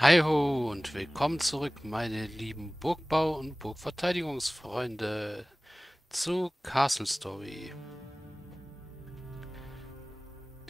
Hi ho und willkommen zurück, meine lieben Burgbau- und Burgverteidigungsfreunde, zu Castle Story.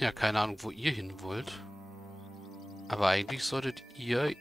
Ja, keine Ahnung, wo ihr hin wollt. Aber eigentlich solltet ihr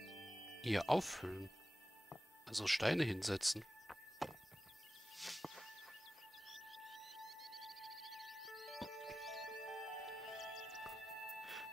ihr auffüllen. Also Steine hinsetzen.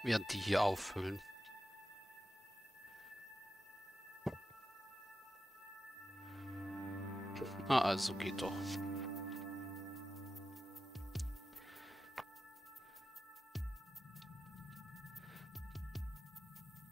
Während die hier auffüllen. Ah, also geht doch.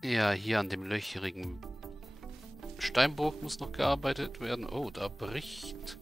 Ja, hier an dem löcherigen Steinbruch muss noch gearbeitet werden. Oh, da bricht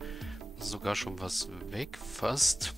sogar schon was weg, fast.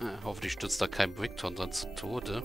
Äh, hoffentlich stürzt da kein Brickton dann zu Tode.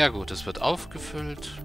Ja gut, es wird aufgefüllt.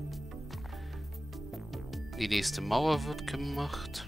Die nächste Mauer wird gemacht.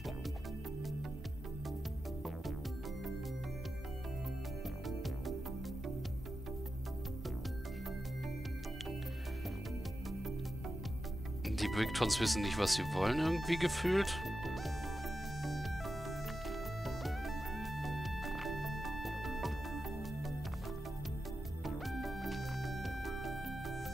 Die Bricktons wissen nicht, was sie wollen, irgendwie gefühlt.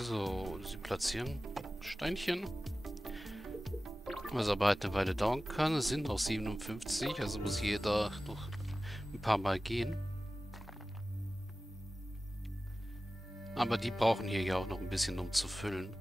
So, sie platzieren Steinchen. Was aber halt eine Weile dauern kann. Es sind noch 57, also muss jeder noch ein paar Mal gehen. Aber die brauchen hier ja auch noch ein bisschen, um zu füllen.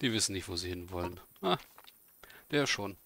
Die wissen nicht, wo sie hinwollen. Ah, der schon.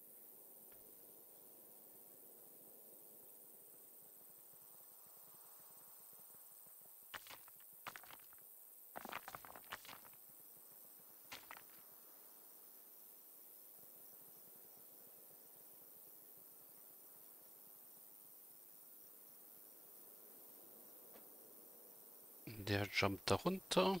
Der jumpt da runter.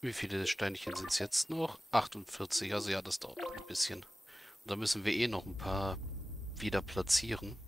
Wie viele Steinchen sind es jetzt noch? 48, also ja, das dauert ein bisschen. Und da müssen wir eh noch ein paar wieder platzieren.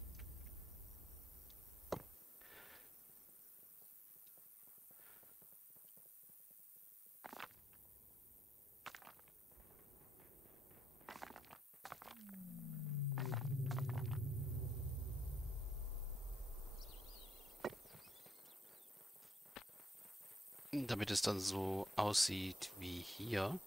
Damit es dann so aussieht wie hier.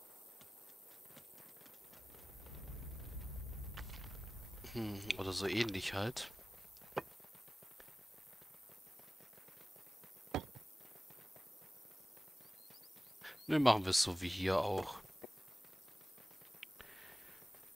Hm, oder so ähnlich halt. Ne, machen wir es so wie hier auch.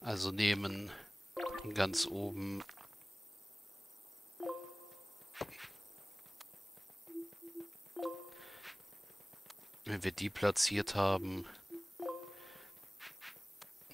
Also nehmen ganz oben wenn wir die platziert haben,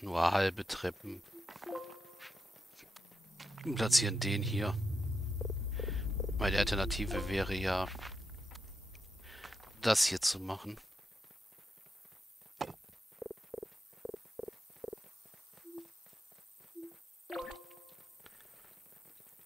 nur halbe Treppen platzieren den hier. Weil die Alternative wäre ja, das hier zu machen.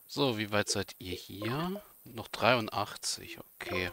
So, wie weit seid ihr hier? Noch 83, okay.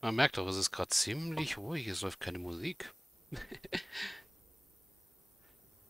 Man merkt doch, es ist gerade ziemlich ruhig. Es läuft keine Musik.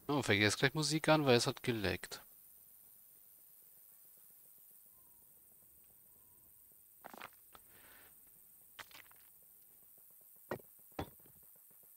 oh, vergiss gleich Musik an, weil es hat geleckt.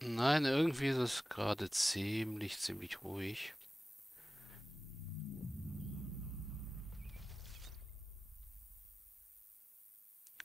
Nein, irgendwie ist es gerade ziemlich, ziemlich ruhig.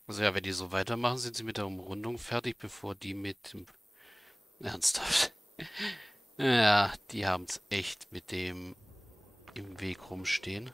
Also ja, wenn die so weitermachen, sind sie mit der Umrundung fertig, bevor die mit dem... Ernsthaft? ja, die haben es echt mit dem im Weg rumstehen.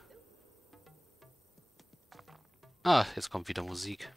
Ah, jetzt kommt wieder Musik.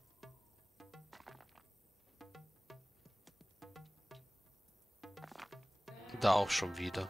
Da auch schon wieder.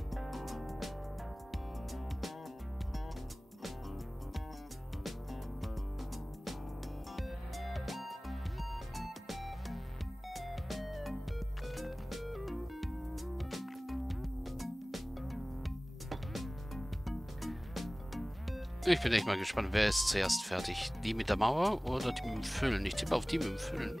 Ich bin echt mal gespannt, wer ist zuerst fertig? Die mit der Mauer oder die mit dem Füllen? Ich tippe auf die mit dem Füllen.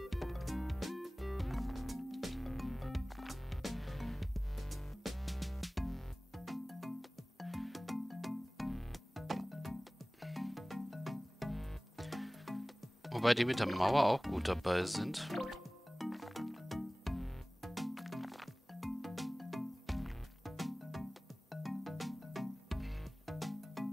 Wobei die mit der Mauer auch gut dabei sind.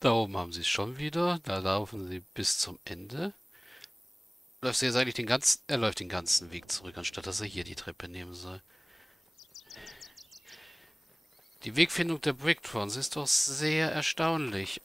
Da oben haben sie es schon wieder. Da laufen sie bis zum Ende. Läuft sie jetzt eigentlich den ganzen... Er läuft den ganzen Weg zurück, anstatt dass er hier die Treppe nehmen soll. Die Wegfindung der Bricktrons ist doch sehr erstaunlich.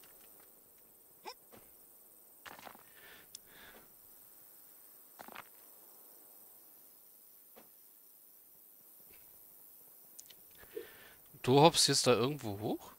Du hoppst jetzt da irgendwo hoch?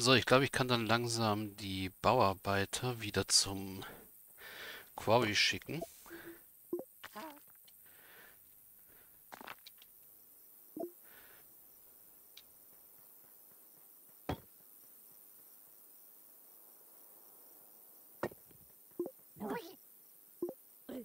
So, ich glaube, ich kann dann langsam die Bauarbeiter wieder zum Quarry schicken.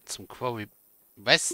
Zum Quarry. Was?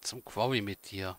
Zum Quarry mit dir.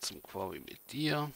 Zum Quarry mit dir.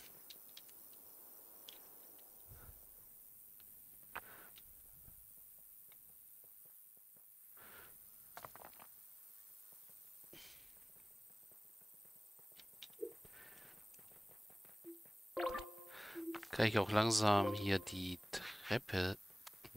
Kann ich auch langsam hier die Treppe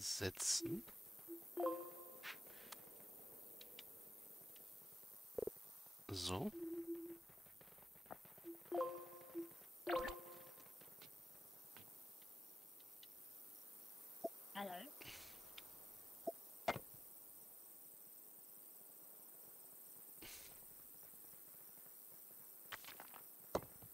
setzen. So.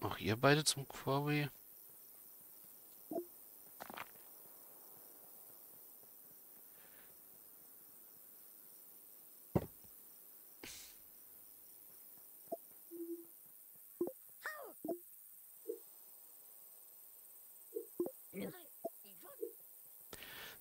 Auch ihr beide zum Quarry?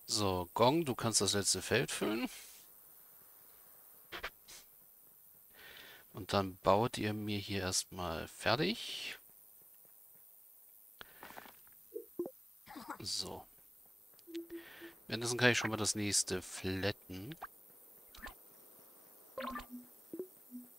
So, Gong, du kannst das letzte Feld füllen. Und dann baut ihr mir hier erstmal fertig. So. Währenddessen kann ich schon mal das nächste flatten.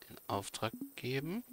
In Auftrag geben.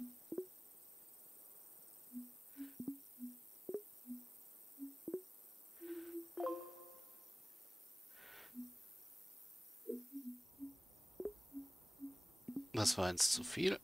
Das war eins zu viel.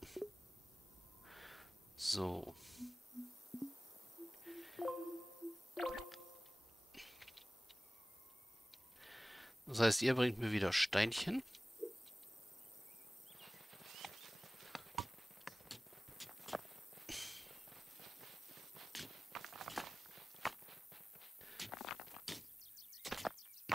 So. Das heißt, ihr bringt mir wieder Steinchen.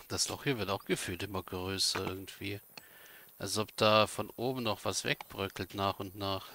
Das Loch hier wird auch gefühlt immer größer irgendwie. Als ob da von oben noch was wegbröckelt nach und nach.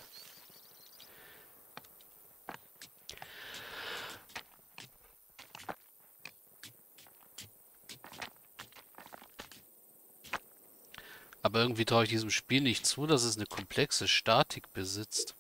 Aber irgendwie traue ich diesem Spiel nicht zu, dass es eine komplexe Statik besitzt.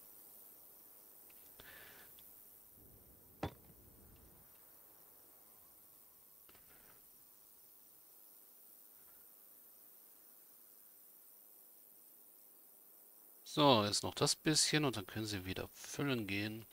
So, jetzt noch das bisschen und dann können sie wieder füllen gehen.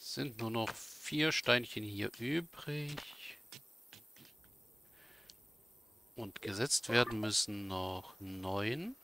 Sind nur noch vier Steinchen hier übrig. Und gesetzt werden müssen noch neun.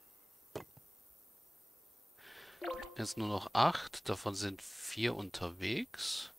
Jetzt nur noch acht, davon sind vier unterwegs.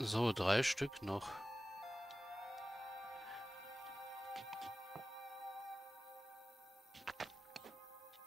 So, drei Stück noch.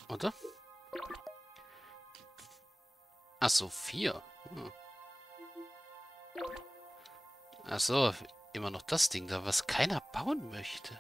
Oder? Ach so, vier. Hm. Ach so, immer noch das Ding da, was keiner bauen möchte.